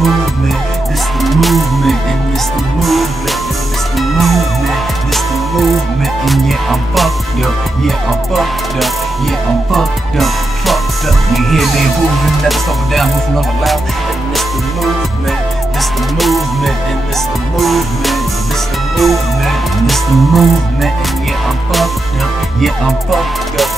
and it's the movement, and it's the movement, it's the movement, and yeah, I'm fucked up, yeah, I'm fucked up, yeah, I'm fucked up, fucked up. You hear me moving, never slowing down, moving on the loud, and it's the movement, it's the movement, and it's the movement, it's the movement, it's the movement, and yeah, I'm fucked up, yeah, I'm fucked up,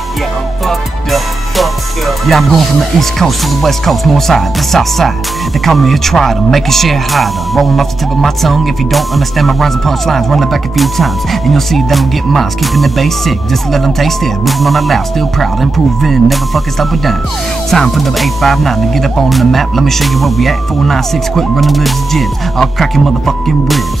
yeah, I'm fucked up, fucked up. Yeah, I'm going from the east coast to the west coast, north side, the south side. They call me a trider, making shit harder. Rolling off the tip of my tongue. If you don't understand my rhymes and punchlines, run it back a few times, and you'll see them get mines. Keeping the basic, just let them taste it. Moving on the loud, still proud, improving, never fucking stop or down. Time for the 859 to get up on the map. Let me show you where we at. 496, quit running lives jibs. I'll crack your motherfucking ribs.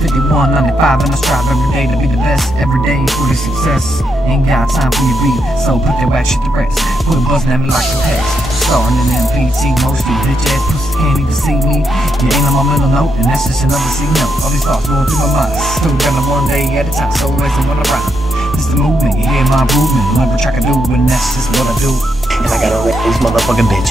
5195, and I strive every day to be the best. Every day for the success. Ain't got time for your beat, so put that whack shit to rest. Quit buzzing at me like a pest. MPT, most of you bitch ass pussies can't even see me. You ain't on my mental note, and that's just another signal. All these thoughts going through my mind. Still got them one day at a time, so always I wanna rhyme. It's the movement, you hear my movement. Whatever track I do, and that's just what I do. And I gotta let these motherfucking bitch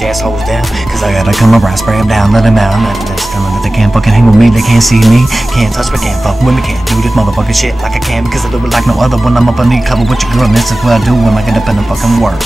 assholes down. Cause I gotta come around, spray them down, let them out. And that's telling that they can't fucking hang with me, they can't see me. Can't touch me, can't fuck with me, can't do this motherfucking shit like I can. Because I do it like no other when I'm up on the cover with your girl. And this is what I do when I get up in the fucking work.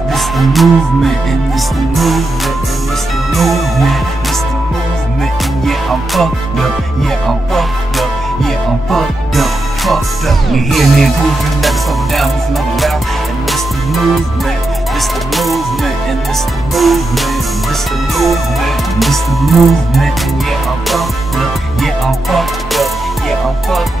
Movement, and it's the movement, and it's the movement, it's the movement, and yeah, I'm fucked up, yeah, I'm fucked up, yeah, I'm fucked up, fucked up. You hear me moving, never slowing down, moving the loud, and it's the movement, it's the movement, and it's the movement, it's the movement, it's the movement, and yeah, I'm fucked up, yeah, I'm fucked up, yeah, I'm fucked up,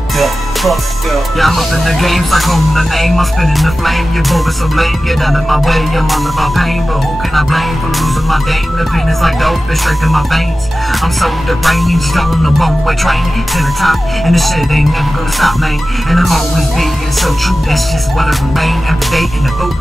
fucked up. Yeah, I'm up in the game, I call the name, I'm spinning the flame, you're bogus so lame, get out of my way, I'm all about pain, but who can I blame for losing my game? The pain is like dope, it's straight in my veins, I'm so deranged, on the one-way train, to the top, and the shit ain't never gonna stop, man, and I'm always being so true, that's just what I remain, every day in the booth,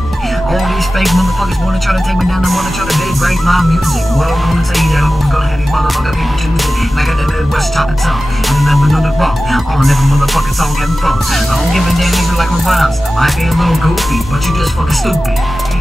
all these fake motherfuckers wanna try to take me down, and wanna try to degrade my music, well, I'm gonna tell you that I'm gonna have these motherfucker people it, and I got that Midwest chopping tongue, and never know the wrong, on every motherfucking song having fun, I don't give a damn even like my rhymes. I might be a little goofy, but you just fucking stupid.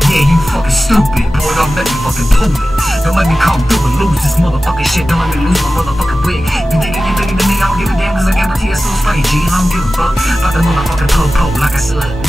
Yeah, you fucking stupid. Boy, don't let me fucking pull it. Don't let me come through and lose this motherfucking shit. Don't let me lose my motherfucking wig. You thinking you're bigger than me? I don't give a damn cause I guarantee it's so straight, G. I don't give a fuck about the motherfucking po-po. Like I said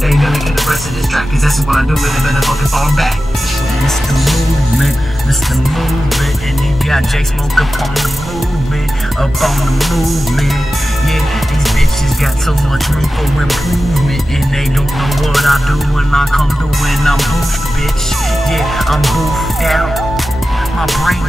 day. Gonna get the rest of this track cause that's what I do. And they better fucking fall back. The movement, the movement, and you got J Smoke up on the movement, up on the movement. Yeah, these bitches got so much room for improvement, and they don't know what I do when I come through and I'm boofed, bitch. Yeah, I'm boofed out.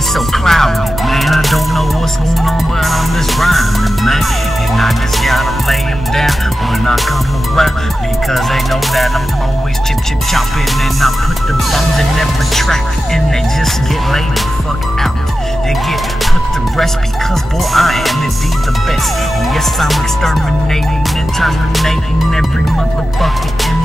So cloudy, man. I don't know what's going on, but I'm just rhyming, man. And I just gotta lay them down when I come around because they know that I'm always chip chip chopping, and I put the bombs in every track, and they just get laid the fuck out. They get put to rest because boy I am indeed the best. And yes, I'm exterminating and terminating every motherfucker in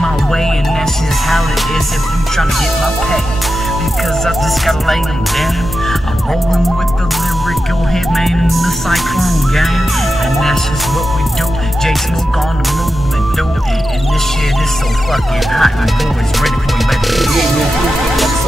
my way, and that's just how it is if you tryna get my pay because I just gotta lay down. Rolling with the lyrical hitman in the cyclone gang, and that's just what we do. J Smoke on the movement, dude, and this shit is so fucking hot. And boys ready for you, baby. It's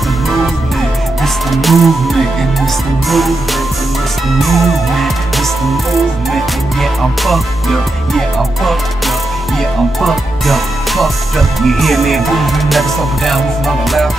the movement, it's the movement, and it's the movement, and it's the movement, it's the movement, and yeah, I'm fucked up, yeah, I'm fucked up, yeah, I'm fucked up, fucked up. You hear me? Moving, never slow down, moving on the loud,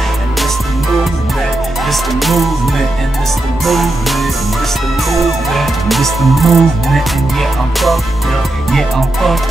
it's the movement, it's the movement, and it's the movement, and it's the movement, and it's the movement, and yeah, I'm fucked up, yeah, I'm fucked